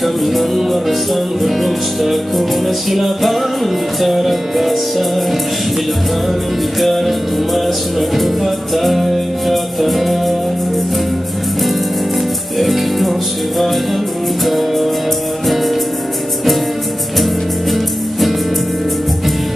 caminando arrastrando los tacones y la van a invitar a casa y la van a invitar a tomarse una copa y tratar de que no se vaya nunca.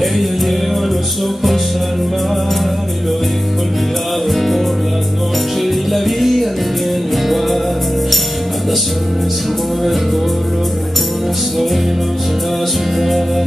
Ella lleva los ojos al mar anda sola y se mueve por los rincones sueños de la ciudad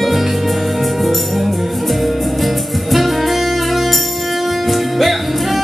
para que nadie pueda verla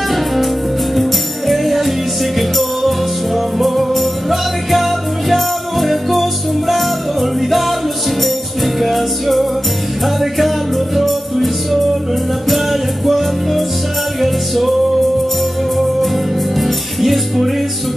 ella dice que todo su amor lo ha dejado ya muy acostumbrado a olvidarlo sin explicación. A dejarlo roto y solo en la playa cuando salga el sol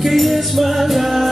que es mala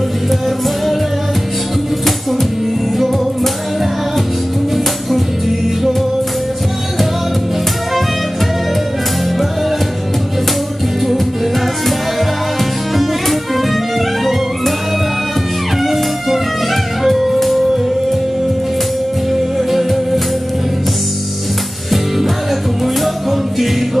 contigo.